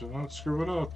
Imagine not screw it up.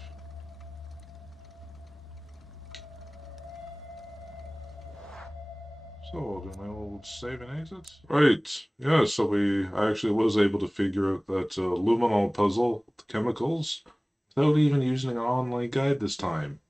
So do my old save and exit. Right, yeah, so we I actually was able to figure out that uh, puzzle, the chemicals, without even using an online guide this time.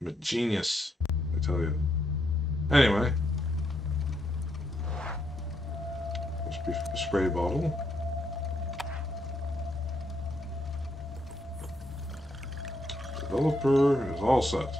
I'm a genius, I tell you. Anyway. Spray bottle. Developer is all set.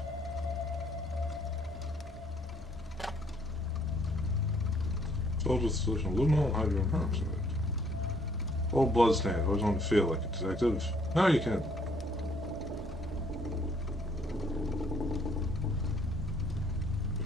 Filled with solution luminol hydrogen peroxide. Old blood stand. I always want to feel like a detective. No, you can't.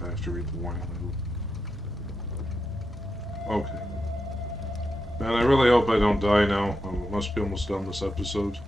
I have to read the warning label. Okay. Man, I really hope I don't die now. I must be almost done this episode.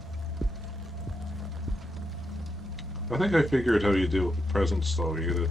I think I figured how you deal with the presence, though. You gotta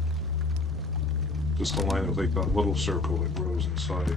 just align it like that little circle that grows inside.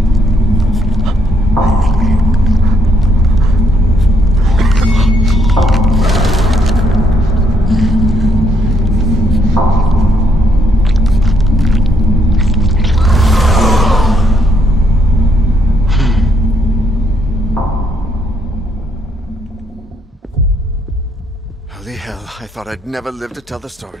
Never live to tell the story.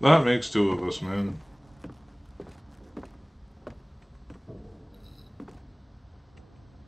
That makes two of us, man.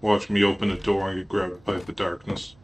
Watch me open a door and get grabbed by the darkness.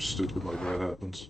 Stupid like that happens.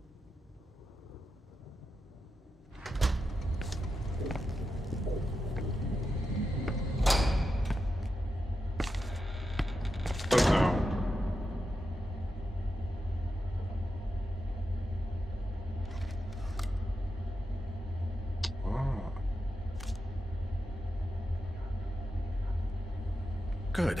Good.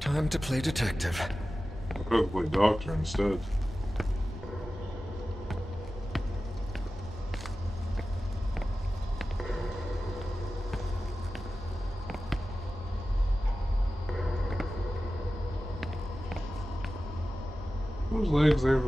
Time to play detective. Probably doctor instead. Those legs there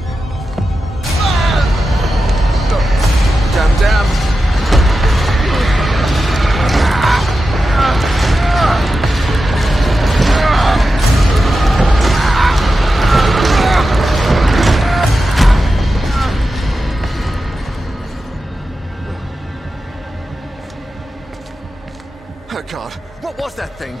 Oh god, what was that thing?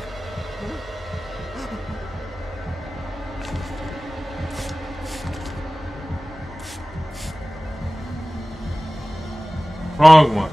Wrong one.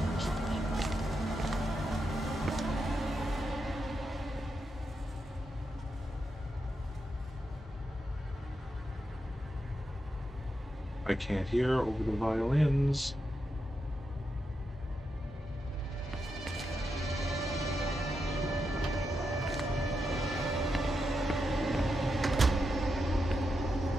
I can't hear over the violins.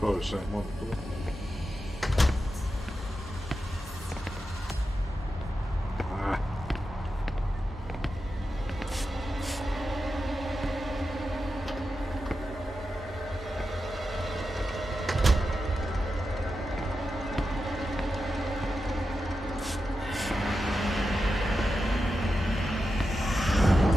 Probably the same one.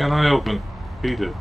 Can I open? He did.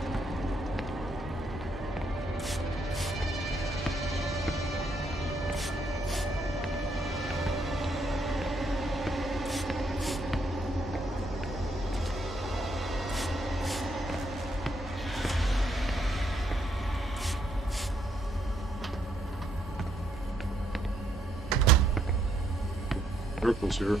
Purple's here.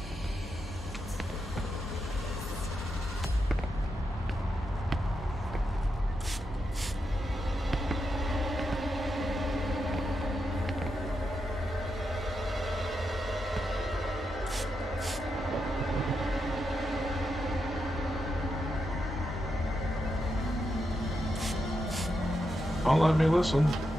Don't let me listen.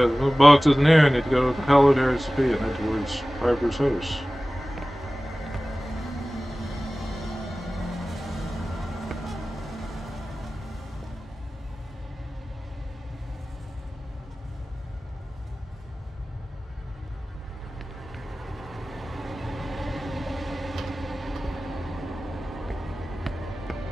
Uh, the box isn't here. I need to go to the Hallowed RSP and head towards Piper's house.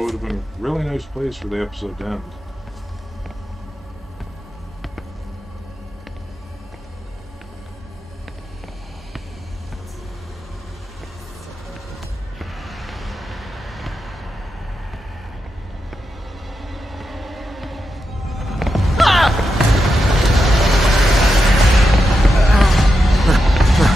Would have been a really nice place for the episode to end.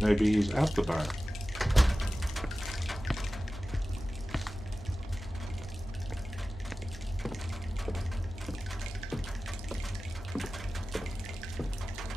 Maybe he's at the bar.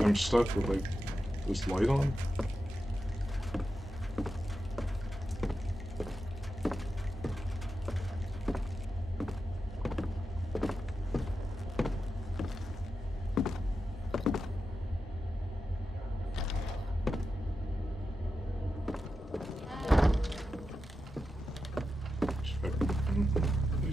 I'm stuck with like this light on.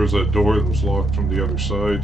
Was that door that was locked from the other side.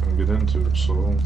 Couldn't get into it, so.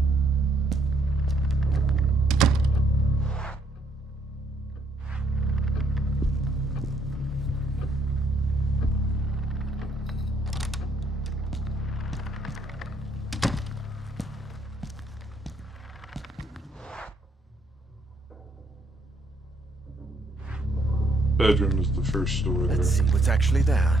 bedroom is the first story Let's there. see what's actually there.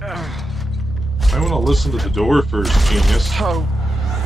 I want to listen to the door first, genius. Oh,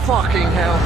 fucking hell.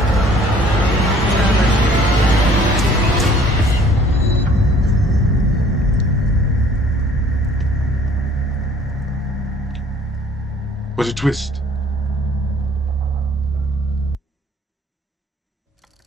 What a twist.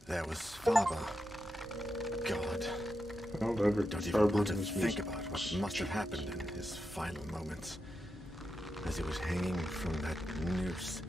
There was father. God, Don't ever don't start even want to think about what must have happened in his final moments. As he was hanging from that noose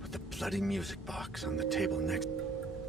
with the bloody music box on the table next.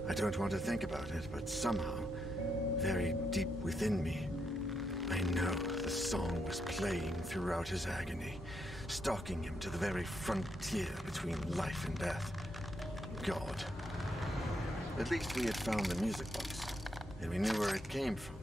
I don't want to think about it, but somehow, very deep within me, I know the song was playing throughout his agony, stalking him to the very frontier between life and death. God. At least we had found the music box, and we knew where it came from.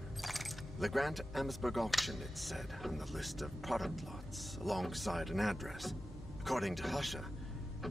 The Grant Amherstburg auction, it said, on the list of product lots, alongside an address. According to Husher,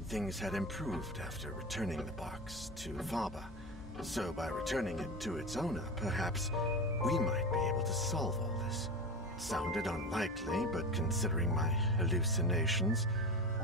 things had improved after returning the box to Faber. So by returning it to its owner, perhaps we might be able to solve all this. Sounded unlikely, but considering my hallucinations,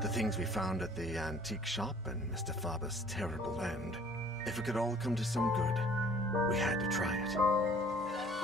the things we found at the antique shop, and Mr. Faber's terrible end, if it could all come to some good, we had to try it.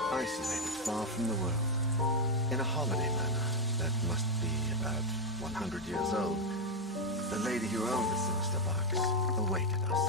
Isolated far from the world, in a holiday manor that must be about 100 years old, the lady who owned the sinister box awaited us.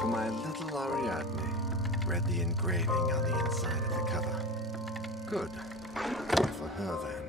For my little Ariadne read the engraving on the inside of the cover. Good. For her, then.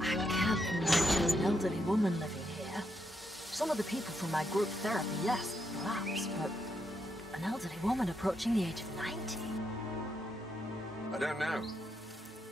I can't imagine an elderly woman living. Some of the people from my group therapy, yes, perhaps, but an elderly woman approaching the age of 90? I don't know.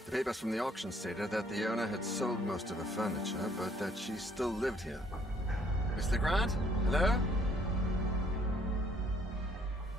The papers from the auction stated that the owner had sold most of her furniture, but that she still lived here. Mr. Grant? Hello?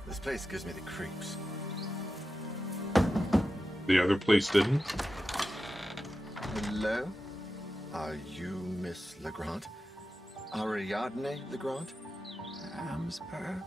This place gives me the creeps. The other place didn't. Hello? Are you Miss Legrand? Ariadne Legrand? Amsberg.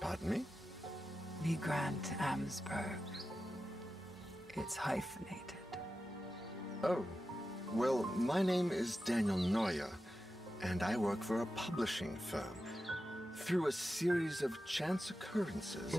Pardon me? Lee Grant Amsberg. It's hyphenated. Oh, well, my name is Daniel Noyer, and I work for a publishing firm. Through a series of chance occurrences,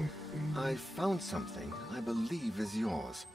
I found something I believe is yours.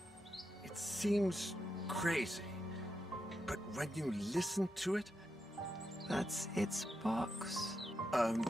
It seems crazy, but when you listen to it, That's its box. um,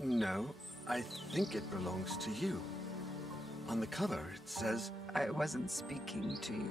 no, I think it belongs to you. On the cover, it says, I wasn't speaking to you.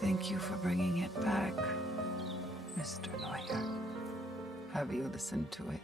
Thank you for bringing it back, Mr. Noyer. Have you listened to it?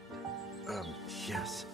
um, yes.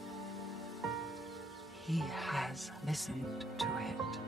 He has listened to it.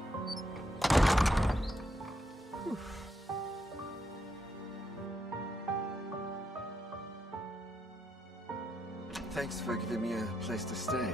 Thanks for giving me a place to stay.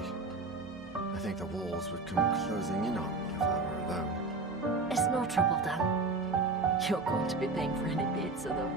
I think the walls would come closing in on me if I were alone. It's no trouble, Dan. You're going to be paying for any pizza, though.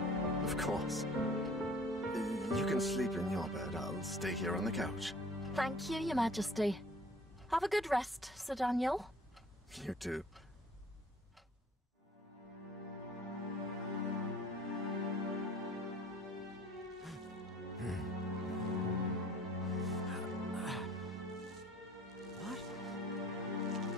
Of course. You can sleep in your bed. I'll stay here on the couch. Thank you, Your Majesty. Have a good rest, Sir Daniel. You too.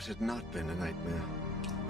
That had not been a nightmare.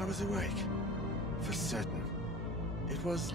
I was awake. For certain. It was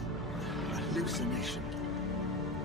a hallucination.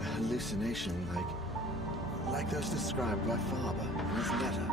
A hallucination like... like those described by Faber in his letter.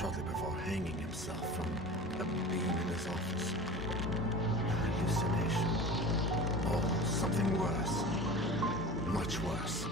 Shortly before hanging himself from a beam in his office. A hallucination. Or something worse. Much worse.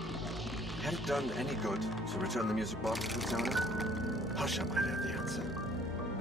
Had it done any good to return the music box to its owner? Husher might have the answer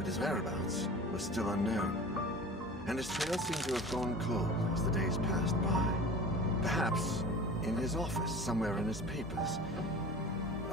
but his whereabouts was still unknown. And his trail seemed to have gone cold as the days passed by. Perhaps in his office, somewhere in his papers.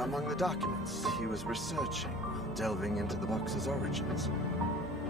Among the documents he was researching while delving into the box's origins.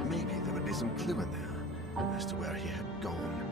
Maybe there would be some clue in there as to where he had gone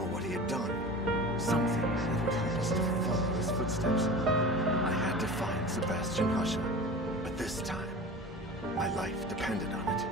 or what he had done. Something that would help us to follow his footsteps. I had to find Sebastian Husher. But this time, life depended on it.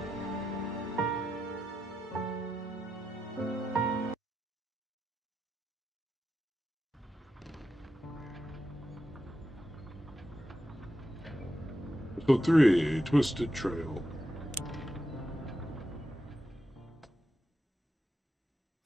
So three, Twisted Trail.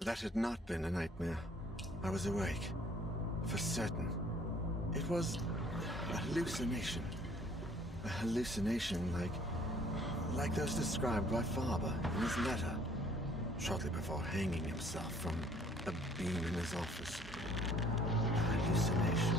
That had not been a nightmare. I was awake. For certain. It was a hallucination. A hallucination like... like those described by Faber in his letter. Shortly before hanging himself from a beam in his office. Hallucination.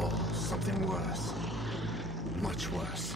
Or something worse. Much worse.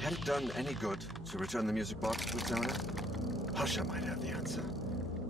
Had it done any good to return the music box to its owner? Husher might have the answer.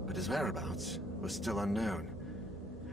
But his whereabouts was still unknown.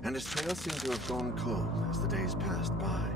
And his trail seemed to have gone cold as the days passed by.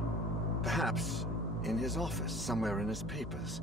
Perhaps in his office, somewhere in his papers.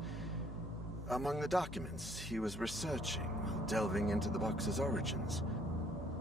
Among the documents he was researching while delving into the box's origins.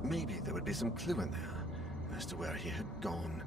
Maybe there would be some clue in there as to where he had gone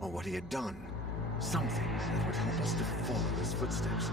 or what he had done. Something that would help us to follow his footsteps.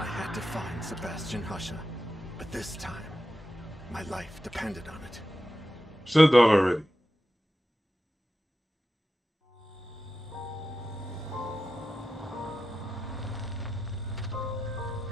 I had to find Sebastian Husher. But this time, my life depended on it. Said that already.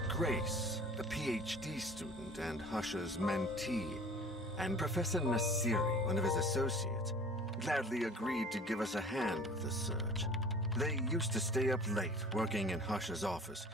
Grace, PhD student and Husher's mentee, and Professor Nasiri, one of his associates, gladly agreed to give us a hand with the search. They used to stay up late working in Husher's office,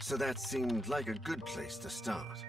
so that seemed like a good place to start.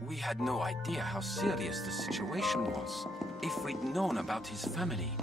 We had no idea how serious the situation was. If we'd known about his family,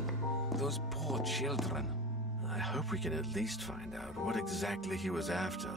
those poor children. I hope we can at least find out what exactly he was after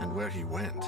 and where he went.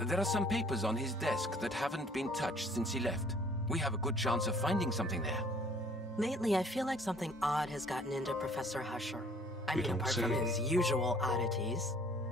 There are some papers on his desk that haven't been touched since he left. We have a good chance of finding something there. Lately, I feel like something odd has gotten into Professor Husher. I You mean, don't apart from his usual oddities.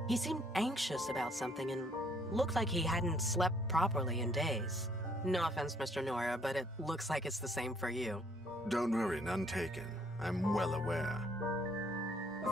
He seemed anxious about something and looked like he hadn't slept properly in days. No offense, Mr. Nora, but it looks like it's the same for you. Don't worry, none taken. I'm well aware.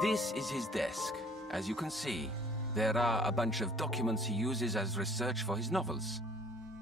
This is his desk. As you can see, there are a bunch of documents he uses as research for his novels.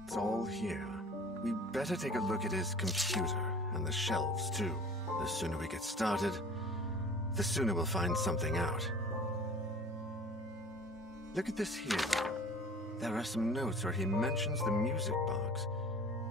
It's all here. We better take a look at his computer and the shelves, too. The sooner we get started, the sooner we'll find something out. Look at this here. There are some notes where he mentions the music box,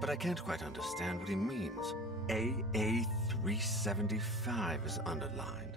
but I can't quite understand what he means. AA375 is underlined.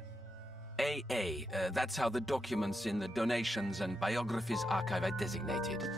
AA, uh, that's how the documents in the donations and biographies archive are designated.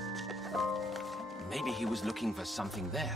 Maybe he was looking for something there.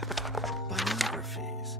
Biographies.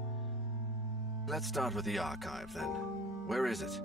Let's start with the archive, then. Where is it?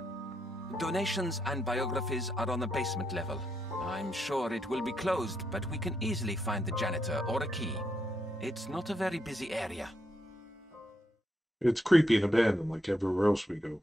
Donations and biographies are on the basement level. I'm sure it will be closed, but we can easily find the janitor or a key. It's not a very busy area. It's creepy and abandoned like everywhere else we go.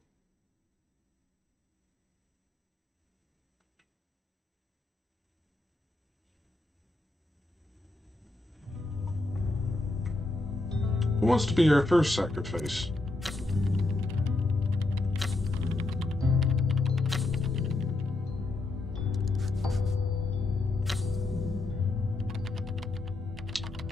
Who wants to be our first sacrifice?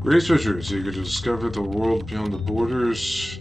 Grace is eager to discover the world beyond the borders.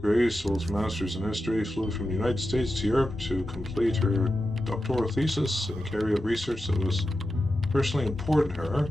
Grace, Soul's Masters in History, flew from the United States to Europe to complete her doctoral thesis and carry out research that was personally important to her.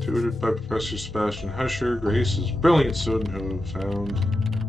Tutored by Professor Sebastian Husher, Grace is a brilliant student who found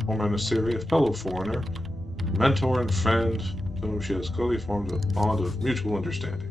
Omar Nasiri, a fellow foreigner, mentor and friend, to whom she has clearly formed a bond of mutual understanding.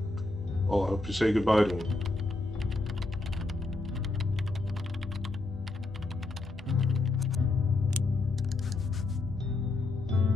Well, I hope you say goodbye to him.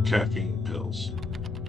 caffeine pills.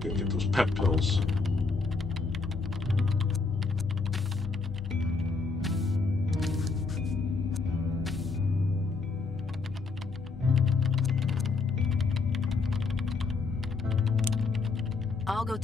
Gotta get those pep pills.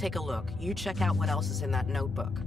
Take a look. You check out what else is in that notebook.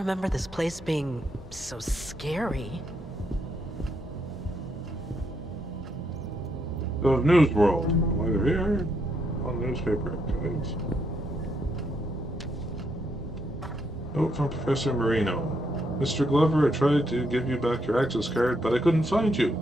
Remember this place being so scary. The news world. Either here on newspaper guys. Note from Professor Marino. Mr. Glover, I tried to give you back your access card, but I couldn't find you.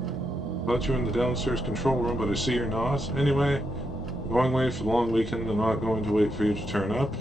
Thought you were in the downstairs control room, but I see you're not. Anyway, I'm going away for the long weekend. I'm not going to wait for you to turn up.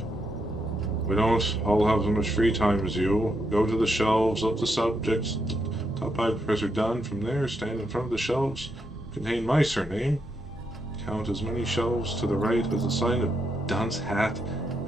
We don't all have as much free time as you. Go to the shelves of the subjects. Top by Professor Dunn. From there, stand in front of the shelves. Contain my surname. Count as many shelves to the right as the sign of Dunn's hat,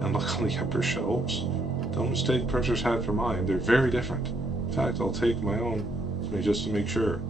and look on the upper shelves. Don't mistake Professor's hat for mine. They're very different. In fact, I'll take my own just to make sure.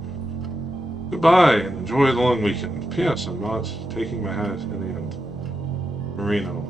Goodbye, and enjoy the long weekend. P.S. I'm not taking my hat in the end. Marino.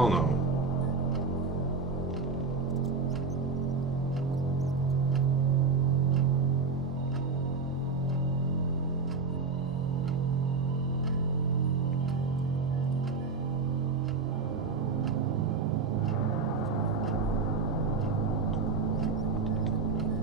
Oh no.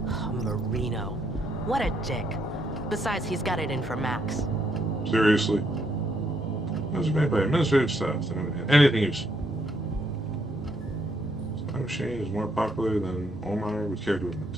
Oh, Marino. What a dick. Besides, he's got it in for Max. Seriously. It was made by administrative staff anything else. Machine is more popular than Omar care to admit.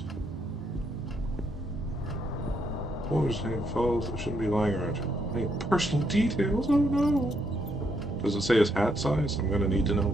Folder's name follows that shouldn't be lying around here. Any personal details? Oh no! Does it say his hat size? I'm gonna need to know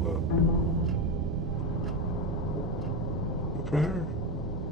that. Printer?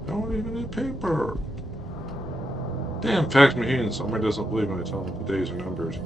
I don't even need paper. Damn fax machine. Somebody doesn't believe when I tell them the days are numbered.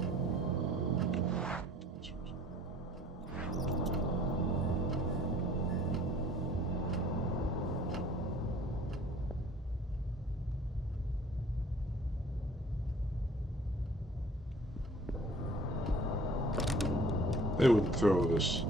They wouldn't throw this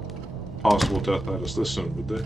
possible death at us this soon, would they?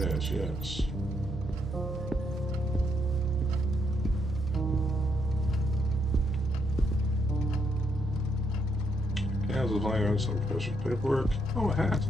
Yes, yes. Hands of iron, some precious paperwork. Oh, a hat.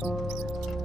Thank you.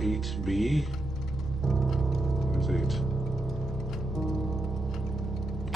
8B. Where's 8?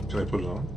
Can I put it on?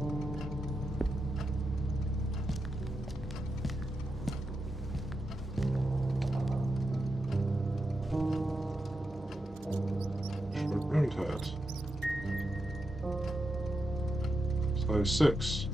6.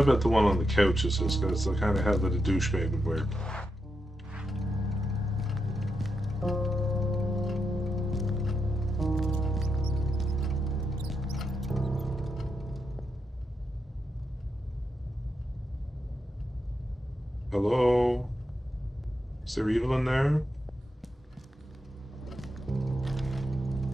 I bet the one on the couch is this because the kind of hat that a douchebag would wear.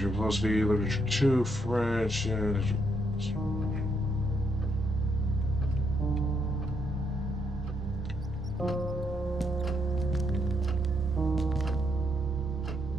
Literature, philosophy, literature 2, French, and...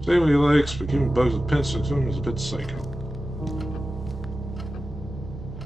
Say what he likes, but giving bugs with pencil to him is a bit psycho.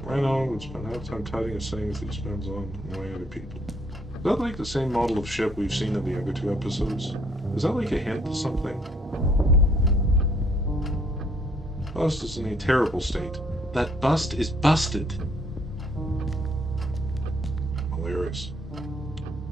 Rhino would spend half time tidying his things that he spends on annoying other people. Is that like the same model of ship we've seen in the other two episodes? Is that like a hint to something? Bust is in a terrible state. That bust is busted. Hilarious.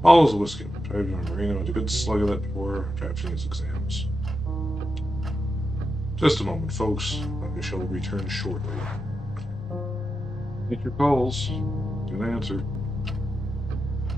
Follows a whiskey. Tried to Marino into a good slug of that before drafting his exams. Just a moment, folks. I shall return shortly. Make your calls. Good answer.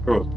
Oh.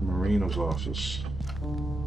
Marino's office. Like,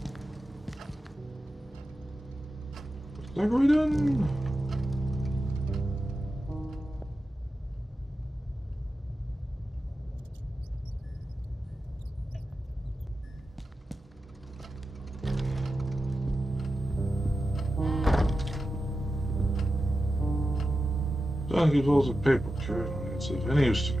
Give all the paper, kid. It's of any use to me.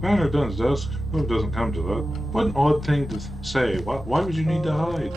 Banner Dunn's desk. Hope doesn't come to that. What an odd thing to say. Why, why would you need to hide?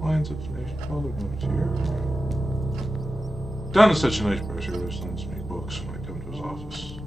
Lines of. All the ones here. Dunn is such a nice person. Always lends me books when I come to his office.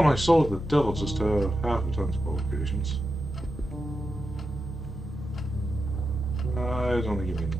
Tell my soul the devil just to have half a ton's qualifications. I don't think you mean.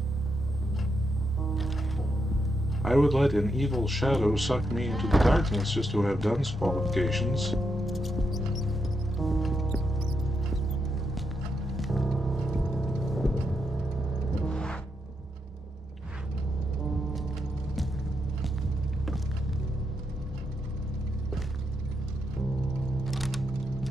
I would let an evil shadow suck me into the darkness just to have Dunn's qualifications.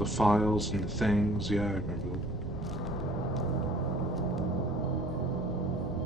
The files and the things. Yeah, I remember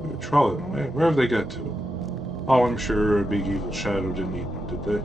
that. Trolley, where, have they got to? Oh, I'm sure a big evil shadow didn't eat them, did they?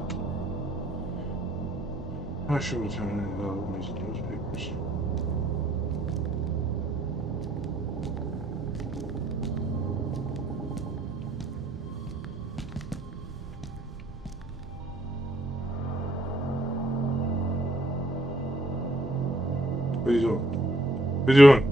I should have turned any of these newspapers. What are you doing?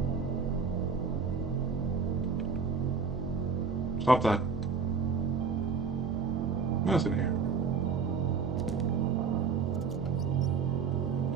Stop that. Nothing here.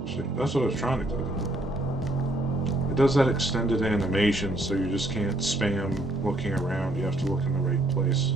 See, that's what I was trying to do. It does that extended animation, so you just can't spam looking around. You have to look in the right place.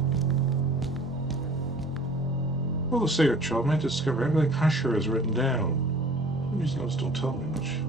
Well, the cigarette trail might discover everything Husher has written down. These notes don't tell me much.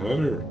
Hatter.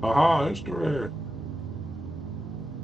Haha, it's rare.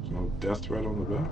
There's no death threat on the back.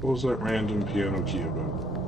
What was that random piano key about?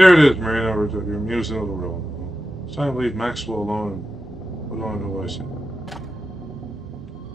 There it is, Marina. You're musing of the realm. It's time to leave Maxwell alone and put on who I see.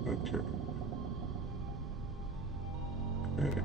Okay. Okay.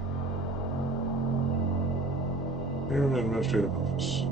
Here in the administrative office.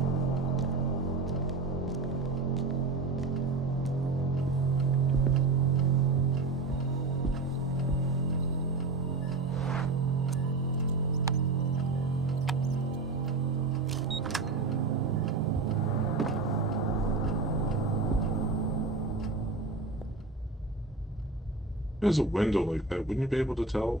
There's a window like that. Wouldn't you be able to tell?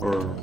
Or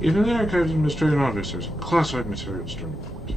even the archives of Mysterious Objects, there's classified materials stored. This.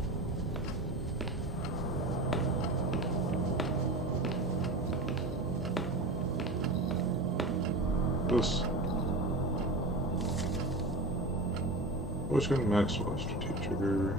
What's going to Maxwell strategic trigger?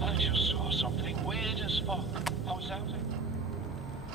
I just saw something weird as fuck. I was out.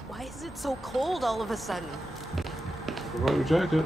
Why is it so cold all of a sudden? What about your jacket?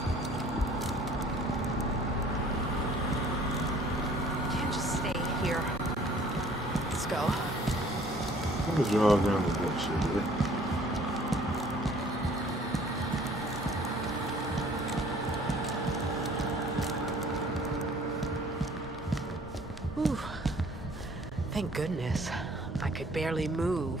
Barely move.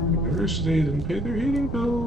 University didn't pay their heating bill.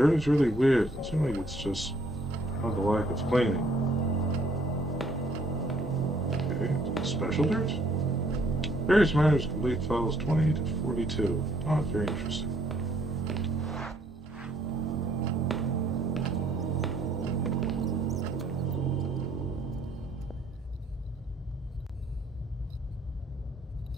Dirt is really weird. It seems like it's just not the lack of cleaning. Okay, special dirt? Various miners complete files 20 to 42. Oh, very interesting.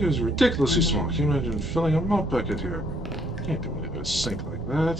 Thing is ridiculously small. Can you imagine filling a mop bucket here? Can't do it in a sink like that.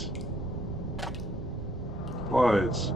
Slides.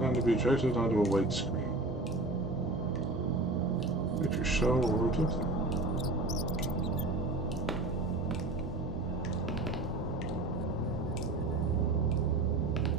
Time to be projected onto a white screen. Picture show or rotate.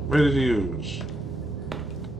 Ready to use.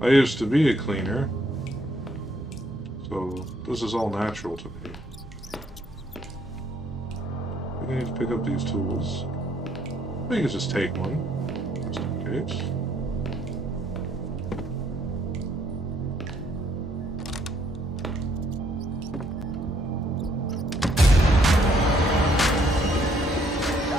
I used to be a cleaner, so this is all natural to me. Need to pick up these tools. We can just take one, just in case.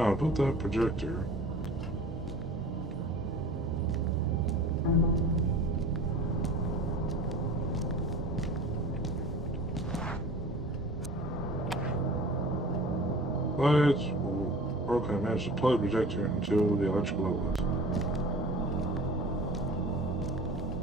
Ah, oh, about that projector. Lights oh, broken. I managed to plug the projector into the electrical outlet.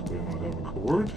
Do we not have a cord?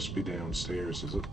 Must be downstairs, is it?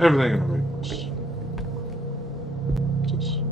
Everything in the place. Just-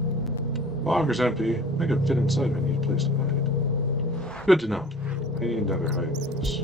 Locker's empty. I could fit inside. I need a place to hide. Good to know. I need another hiding place.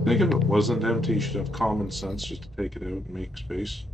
I think if it wasn't empty, you should have common sense just to take it out and make space.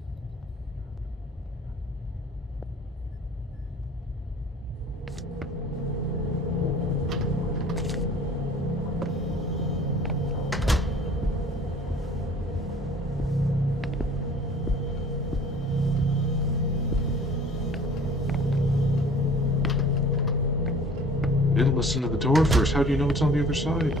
Listen to the door first. How do you know it's on the other side?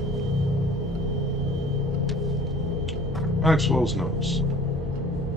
Maxwell's notes.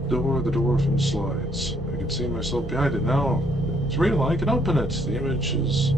Door, the door from slides. I can see myself behind it now. It's real. I can open it. The image is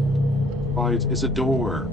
slides is a door.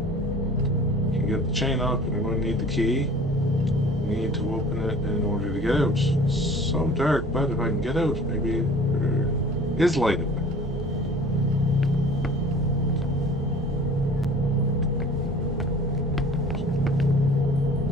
You can get the chain up, and I'm going to need the key. I need to open it in order to get out. It's so dark, but if I can get out, maybe there is light in there.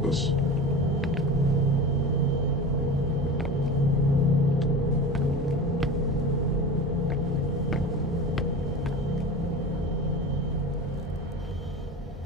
This.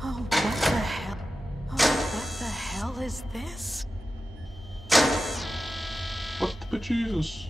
Oh, what the hell? Oh, what the hell is this? What the bejesus?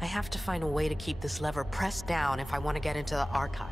I have to find a way to keep this lever pressed down if I want to get into the archive.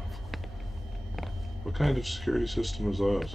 What kind of security system is that?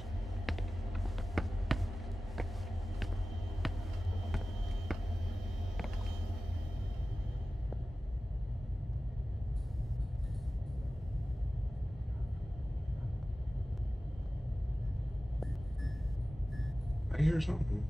I hear something.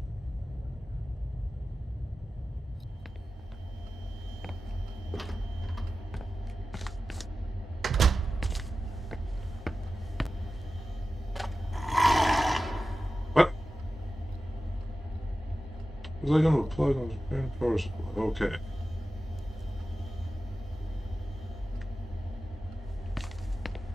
I gonna plug on the power supply? Okay.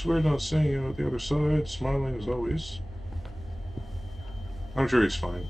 It's weird not seeing you at the other side, smiling as always. I'm sure he's fine.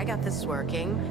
I got this working.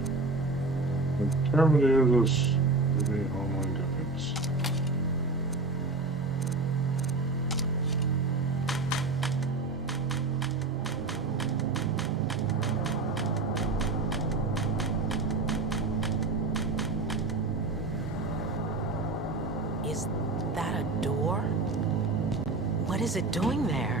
It doing there?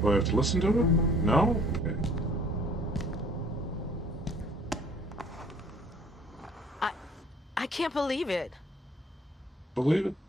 Do I have to listen to it? No? Okay. I I can't believe it. Believe it.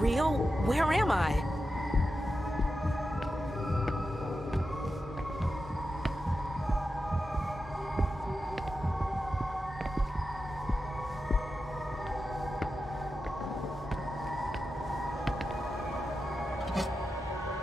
Real? Where am I?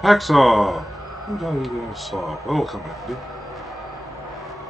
Hacksaw! Hell are you gonna saw? That'll come in handy.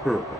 Purple.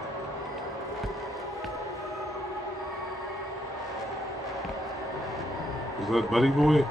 Is that Buddy Boy?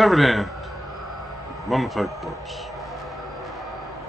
Severed hand. Mummified corpse.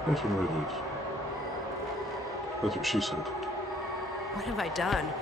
Inflated. That's what she said. What have I done?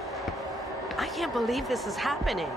I can't believe this is happening.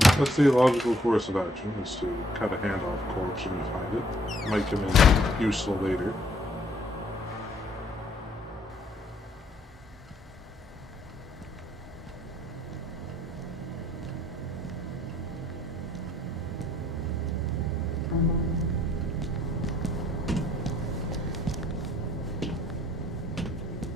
That's the logical course of action, is to cut a hand off corpse when you find it. Might come in useful later.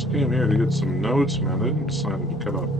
Just came here to get some notes, man. I didn't decide to cut off,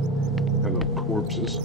cut off corpses.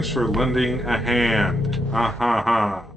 Thanks for lending a hand. Ha ha ha.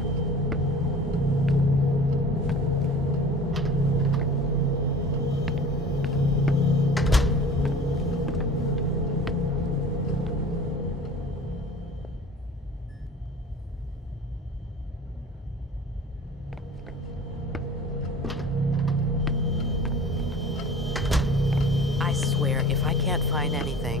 I swear, if I can't find anything,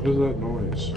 What is that noise?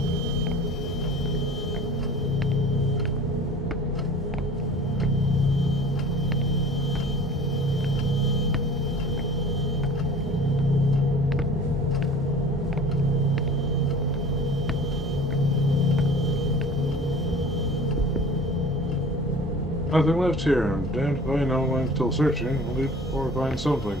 Nothing left here. I'm damned if I know I'm still searching. I'll leave before find something.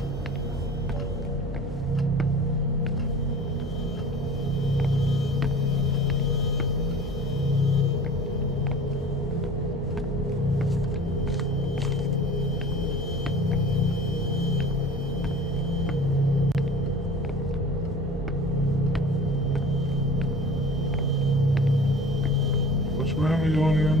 Which way are we going again?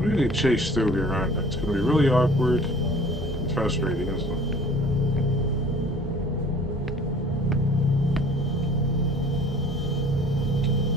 We need to chase through here, aren't we? It's going to be really awkward and frustrating, isn't it?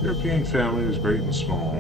European family is great and small.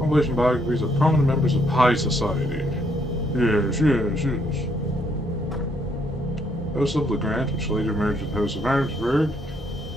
Compilation biographies of prominent members of high society. Yes, yes, yes. House of LeGrant, which later merged with House of Arnsberg,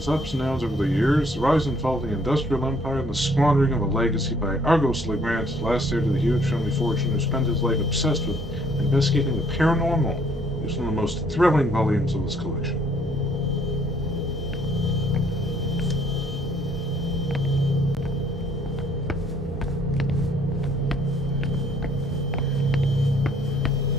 its ups and downs over the years, the rise and fall of the industrial empire, and the squandering of a legacy by Argos LeGrant, last heir to the huge family fortune, who spent his life obsessed with investigating the paranormal, is one of the most thrilling volumes of this collection.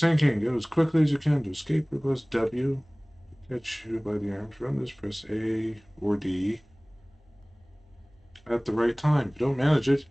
Sinking. Go as quickly as you can to escape. Press W. Catch you by the arms. Run this. Press A or D. At the right time. If you don't manage it,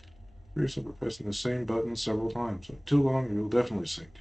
yourself by pressing the same button several times. Too long, you'll definitely sink.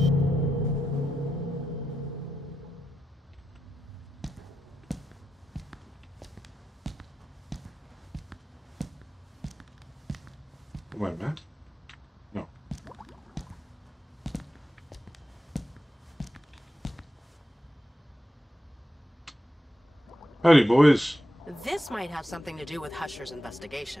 Howdy, boys. This might have something to do with Husher's investigation.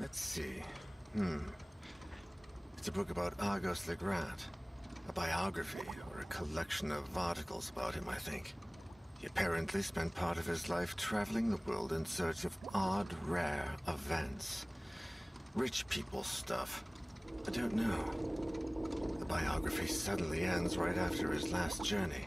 Let's see. Hmm. It's a book about Argos Legrand. A biography, or a collection of articles about him, I think. He apparently spent part of his life traveling the world in search of odd, rare events. Rich people stuff. I don't know. The biography suddenly ends right after his last journey.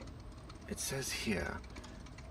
It says here,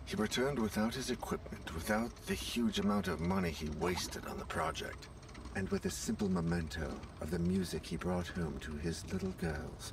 he returned without his equipment, without the huge amount of money he wasted on the project, and with a simple memento of the music he brought home to his little girls,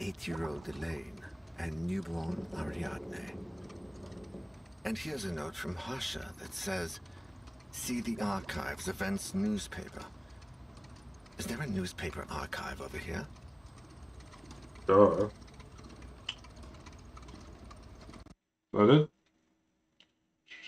eight-year-old Elaine and newborn Ariadne. And here's a note from Husher that says, See the Archives Events newspaper. Is there a newspaper archive over here? Duh. That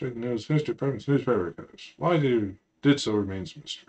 it? News history department's newspaper accounts. Why do did so remains a mystery.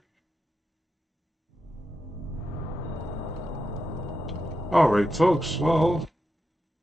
Alright, folks, well,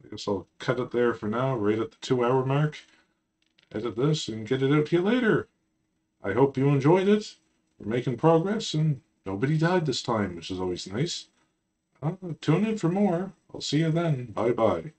I guess I'll cut it there for now, right at the two hour mark. Edit this and get it out to you later. I hope you enjoyed it. We're making progress and nobody died this time, which is always nice. Uh, tune in for more. I'll see you then. Bye bye.